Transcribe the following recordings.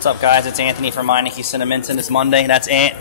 What's up, guys? It's Anthony from Meineke Cinnaminson. It's Monday. That's Ant.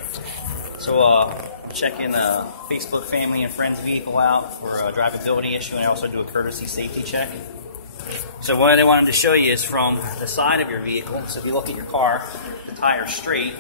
So, uh, checking the Facebook family and friends vehicle out for a drivability issue, and I also do a courtesy safety check. So, what I wanted to show you is from the side of your vehicle. So, if you look at your car, the tire's straight.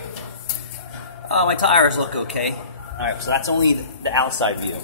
Oh, my tires look okay. All right, so that's only the outside view.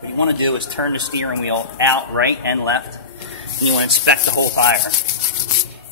What you want to do is turn the steering wheel out, right and left, and you want to inspect the whole tire.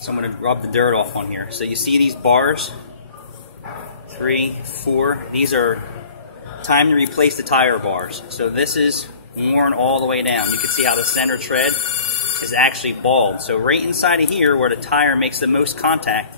So I'm to rub the dirt off on here. So you see these bars? Three, four. These are time to replace the tire bars. So this is worn all the way down. You can see how the center tread is actually bald. So right inside of here where the tire makes the most contact,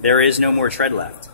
there is no more tread left.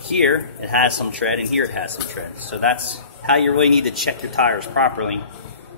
Here it has some tread and here it has some tread. So that's how you really need to check your tires properly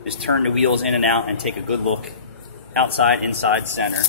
is turn the wheels in and out and take a good look outside, inside, center.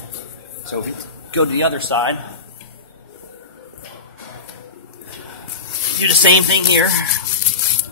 So go to the other side, do the same thing here.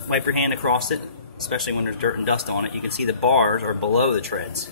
Wipe your hand across it, especially when there's dirt and dust on it. You can see the bars are below the treads.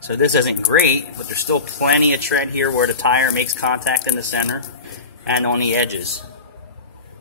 So this isn't great, but there's still plenty of tread here where the tire makes contact in the center and on the edges.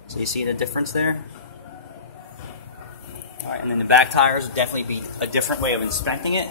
So you see the difference there? All right, and then the back tires would definitely be a different way of inspecting it.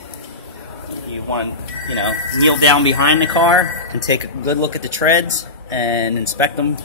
You want to, you know, kneel down behind the car and take a good look at the treads and inspect them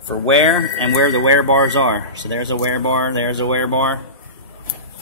for wear and where the wear bars are. So there's a wear bar, there's a wear bar.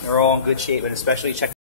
They're all in good shape, but especially check